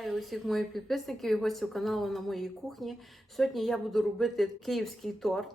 Вітаю усіх моїх підписників і гостів каналу на моїй кухні. Сьогодні я буду робити київський торт.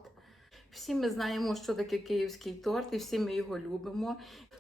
Всі ми знаємо, що таке київський торт, і всі ми його любимо.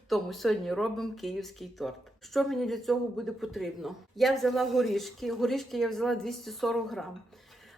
Тому сьогодні робимо київський торт. Що мені для цього буде потрібно? Я взяла горішки. Горішки я взяла 240 грам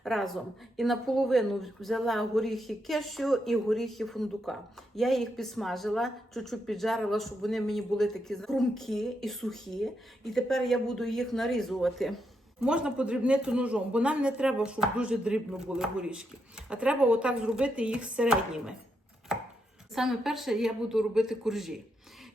разом. І наполовину взяла горіхи кешю і горіхи фундука. Я їх підсмажила, чуть-чуть піджарила, щоб вони мені були такі хрумкі і сухі. І тепер я буду їх нарізувати. Можна подрібнити ножом, бо нам не треба, щоб дуже дрібно були горішки. А треба отак зробити їх середніми. Саме перше я буду робити коржі.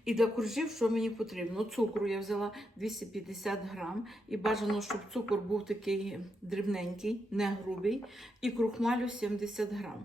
І для коржів, що мені потрібно? Цукру я взяла 250 грам. І бажано, щоб цукор був такий дрібненький, не грубий. І крухмалю 70 грам.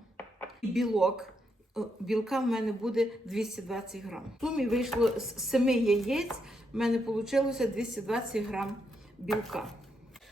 І білок. Білка в мене буде 220 грам. В сумі вийшло з 7 яєць, в мене вийшло 220 грам білка.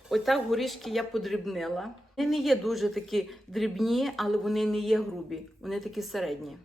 Отак горішки я подрібнила. Вони не є дуже такі дрібні, але вони не є грубі. Вони такі середні.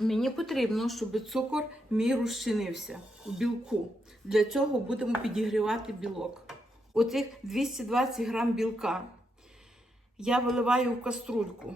Мені потрібно, щоб цукор мій розчинився у білку. Для цього будемо підігрівати білок. Оцих 220 грам білка я виливаю в каструльку.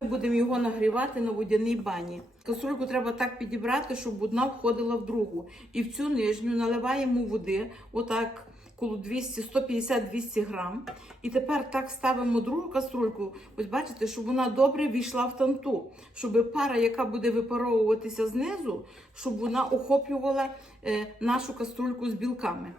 Будемо його нагрівати на водяній бані. Каструльку треба так підібрати, щоб одна входила в другу. І в цю нижню наливаємо води, отак коло 200, 150-200 грам. І тепер так ставимо другу каструльку. Ось бачите, щоб вона добре війшла в танту, щоб пара, яка буде випаровуватися знизу, щоб вона охоплювала е, нашу каструльку з білками.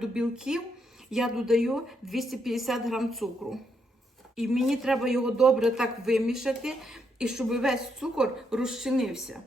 До білків я додаю 250 грам цукру. І мені треба його добре так вимішати, і щоб весь цукор розчинився.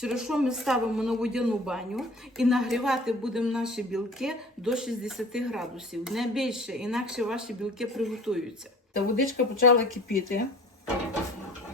Через що ми ставимо на водяну баню і нагрівати будемо наші білки до 60 градусів. Не більше, інакше ваші білки приготуються. Та водичка почала кипіти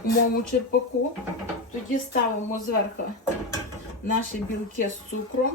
у моєму черпаку. Тоді ставимо зверху наші білки з цукром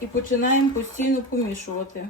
і починаємо постійно помішувати,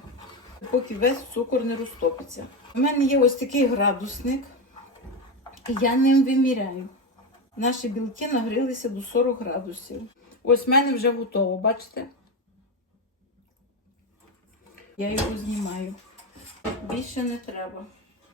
поки весь цукор не розтопиться. У мене є ось такий градусник, я ним виміряю. Наші білки нагрілися до 40 градусів. Ось в мене вже готово, бачите? Я його знімаю. Більше не треба.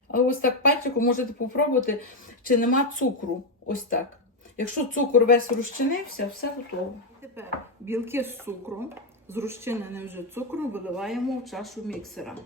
А ось так пальчиком можете попробувати, чи нема цукру. Ось так. Якщо цукор весь розчинився, все готово. Тепер білки з цукром, з розчиненим вже цукром, виливаємо в чашу міксера.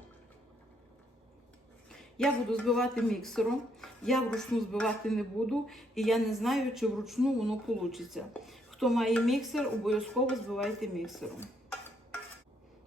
Я буду збивати міксером, я вручну збивати не буду, і я не знаю, чи вручну воно вийде. Хто має міксер, обов'язково збивайте міксером.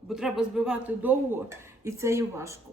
Бо треба збивати довго і це є важко.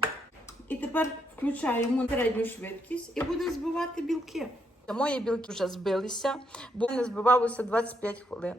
І тепер включаємо середню швидкість і будемо збивати білки. Мої білки вже збилися, бо не збивалося 25 хвилин.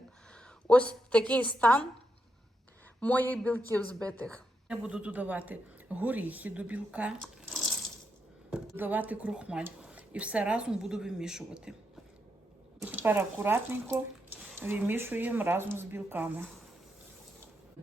Ось такий стан моїх білків збитих. Я буду додавати горіхи до білка додавати крухмаль. І все разом буду вимішувати. І тепер акуратненько вимішуємо разом з білками.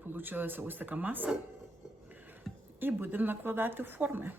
Получилася ось така маса. І будемо накладати форми.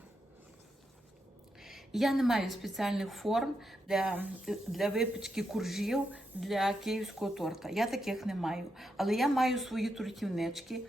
Я не маю спеціальних форм для, для випічки куржів для київського торта. Я таких не маю. Але я маю свої тортівнички.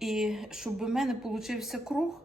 І щоб у мене получився круг,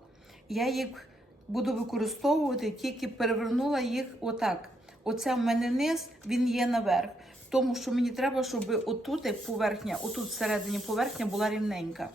я їх буду використовувати, тільки перевернула їх отак. Оце в мене низ, він є наверх. Тому що мені треба, щоб отут поверхня, отут всередині поверхня була рівненька.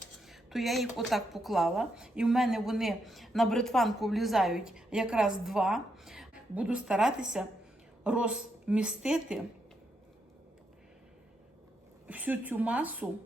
То я їх отак поклала, і в мене вони на бритванку влізають якраз два. Буду старатися розмістити всю цю масу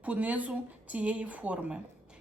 по низу цієї форми.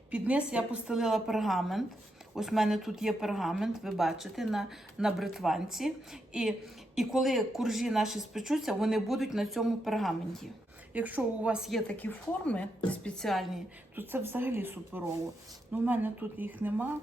Під низ я постелила пергамент. Ось в мене тут є пергамент, ви бачите, на на бритванці. І і коли куржі наші спечуться, вони будуть на цьому пергаменті. Якщо у вас є такі форми спеціальні, то це взагалі суперово. Ну, в мене тут їх нема.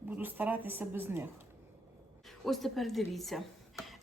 Буду старатися без них. Ось тепер дивіться.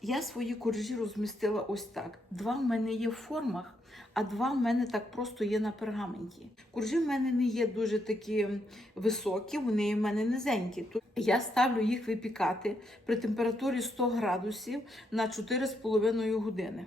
Я свої коржі розмістила ось так. Два в мене є в формах, а два в мене так просто є на пергаменті. Коржі в мене не є дуже такі високі, вони в мене низенькі. Тут я ставлю їх випікати при температурі 100 градусів на 4,5 години.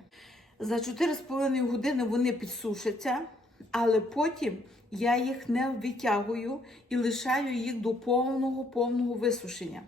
За 4,5 години вони підсушаться, але потім я їх не витягую і лишаю їх до повного повного висушення.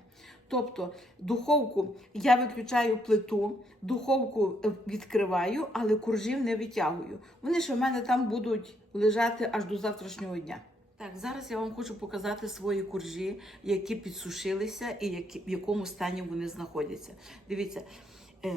Тобто духовку я виключаю плиту, духовку е, відкриваю, але куржів не витягую. Вони ж у мене там будуть лежати аж до завтрашнього дня. Так, зараз я вам хочу показати свої куржі, які підсушилися і які, в якому стані вони знаходяться. Дивіться, е,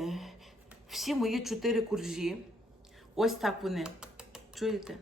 всі мої чотири куржі, ось так вони, чуєте?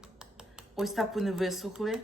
Ось так вони висохли.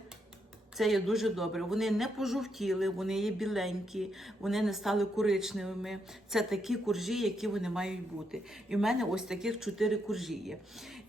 Це є дуже добре. Вони не пожовтіли, вони є біленькі, вони не стали коричневими. Це такі куржі, які вони мають бути. І в мене ось таких чотири куржі є.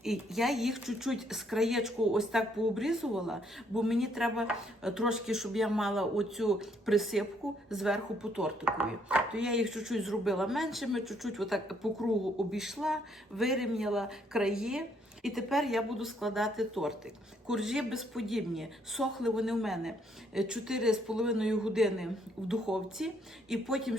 І я їх чуть-чуть з краєчку ось так пообрізувала, бо мені треба е, трошки, щоб я мала оцю присипку зверху по тортикові. То я їх чуть-чуть зробила меншими, чуть-чуть отак по кругу обійшла, вирівняла краї. І тепер я буду складати тортик. Куржі безподібні. Сохли вони в мене 4,5 години в духовці, і потім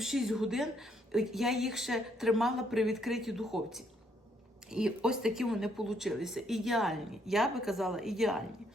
6 годин я їх ще тримала при відкритій духовці. І ось такі вони получилися. Ідеальні. Я би казала, ідеальні.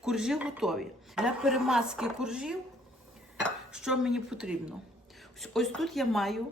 Куржі готові. Для перемазки куржів, що мені потрібно? Ось тут я маю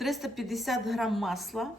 350 грам масла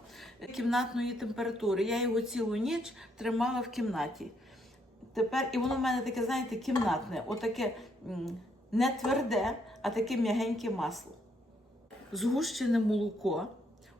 кімнатної температури. Я його цілу ніч тримала в кімнаті. Тепер, і воно в мене таке, знаєте, кімнатне, отаке не тверде, а таке м'ягеньке масло. Згущене молоко.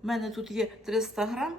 У мене тут є 300 грам.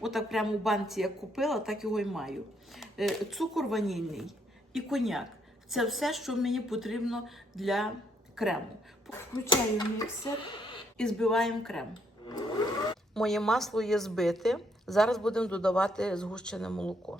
Отак прямо в банці як купила, так його й маю. Е, Цукор ванільний і коньяк. Це все, що мені потрібно для крему. Включаю міксер і збиваємо крем. Моє масло є збите. Зараз будемо додавати згущене молоко.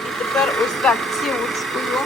І тепер ось так цілочкою,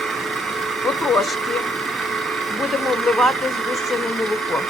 потрошки, будемо вливати згущене молоко.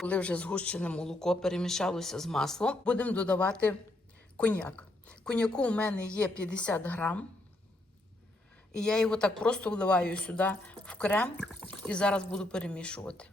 Коли вже згущене молоко перемішалося з маслом, будемо додавати коньяк. Коньяку у мене є 50 грам. І я його так просто вливаю сюди в крем і зараз буду перемішувати.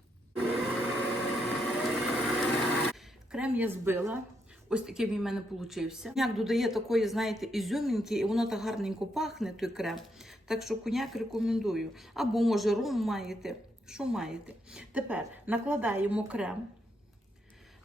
Крем я збила. Ось такий він в мене получився. Коньяк додає такої, знаєте, ізюмінки, і воно так гарненько пахне, той крем. Так що коньяк рекомендую. Або, може, рум маєте. Що маєте? Тепер накладаємо крем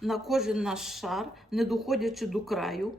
на кожен наш шар, не доходячи до краю.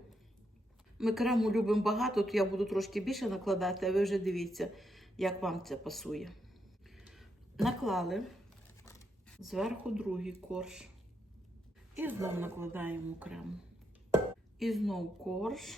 Ми крему любимо багато, то я буду трошки більше накладати, а ви вже дивіться, як вам це пасує. Наклали зверху другий корж. І знов накладаємо крему. І знов корж.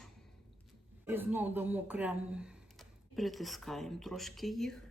І знов дамо крему. Притискаємо трошки їх.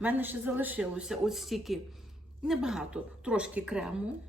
У мене ще залишилося ось стільки небагато, трошки крему.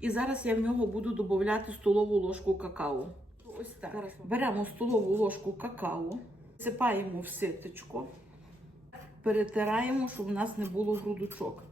І зараз я в нього буду додати столову ложку какао. Ось так. Беремо столову ложку какао, сипаємо в ситочко, перетираємо, щоб у нас не було грудочок.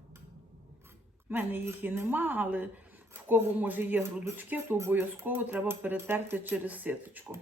У мене їх і нема, але в кого може є грудочки, то обов'язково треба перетерти через ситочко.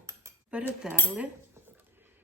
Перетерли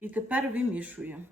і тепер вимішуємо.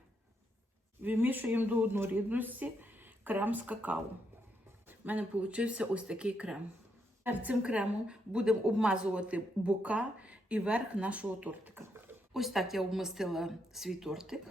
Вимішуємо до однорідності крем з какао. У мене вийшов ось такий крем. Цим кремом будемо обмазувати бока і верх нашого тортика. Ось так я обмастила свій тортик.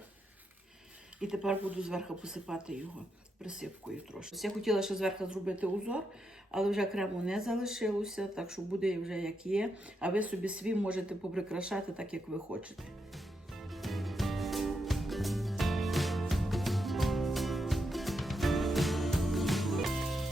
І тепер буду зверху посипати його присипкою трошки. Я хотіла ще зверху зробити узор, але вже крему не залишилося, так що буде вже як є. А ви собі свій можете поприкрашати так, як ви хочете.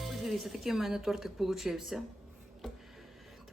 Ось дивіться, такий в мене тортик получився.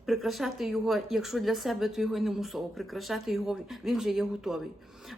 Прикрашати його, якщо для себе, то його й не мусово. Прикрашати його він вже є готовий.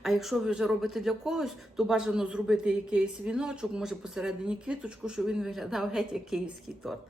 А якщо ви вже робите для когось, то бажано зробити якийсь віночок, може посередині квіточку, щоб він виглядав геть як київський торт.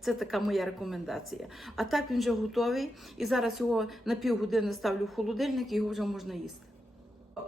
Це така моя рекомендація. А так він вже готовий. І зараз його на півгодини ставлю в холодильник і його вже можна їсти.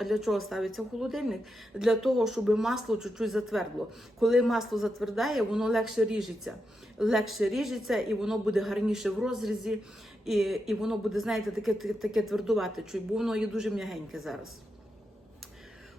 Для чого ставиться холодильник? Для того, щоб масло чуть-чуть затвердло. Коли масло затвердає, воно легше ріжеться. Легше ріжеться і воно буде гарніше в розрізі, і, і воно буде, знаєте, таке, таке твердувате, чуть, бо воно є дуже м'ягеньке зараз.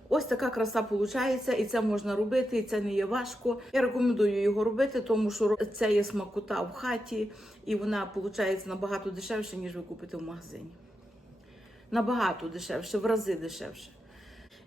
Ось така краса виходить, і це можна робити, і це не є важко. Я рекомендую його робити, тому що це є смакота в хаті, і вона виходить набагато дешевше, ніж ви купите в магазині. Набагато дешевше, в рази дешевше.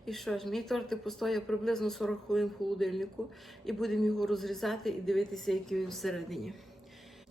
І що ж, мій тортик постояв приблизно 40 хвилин в холодильнику, і будемо його розрізати і дивитися, який він всередині.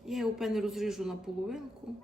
Я його певне розріжу на половинку.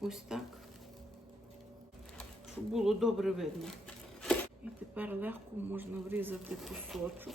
Ось так. Щоб було добре видно. І тепер легко можна врізати кусочок.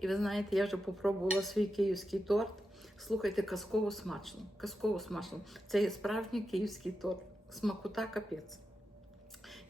І ви знаєте, я вже попробувала свій київський торт. Слухайте, казково смачно. Казково смачно. Це є справжній київський торт. Смакота капець.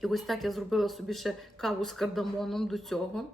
І ось так я зробила собі ще каву з кардамоном до цього.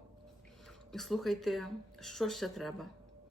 І слухайте, що ще треба?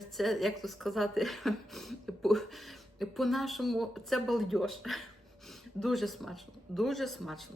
Це, як то сказати, по- по-нашому, це балдеж. Дуже смачно, дуже смачно.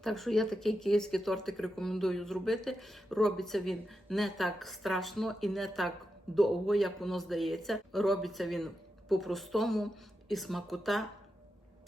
Так що я такий київський тортик рекомендую зробити. Робиться він не так страшно і не так довго, як воно здається. Робиться він по-простому і смакота,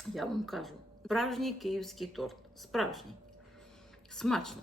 я вам кажу. Справжній київський торт. Справжній. Смачно.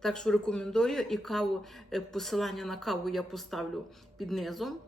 Так що рекомендую і каву, е, посилання на каву я поставлю під низом.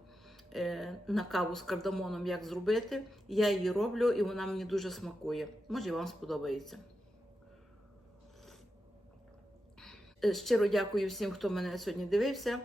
е, На каву з кардамоном, як зробити. Я її роблю і вона мені дуже смакує. Може, вам сподобається. Е, Щиро дякую всім, хто мене сьогодні дивився.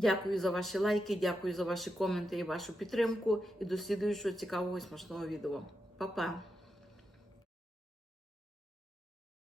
Дякую за ваші лайки, дякую за ваші коменти і вашу підтримку. І до слідуючого цікавого і смачного відео. Па-па!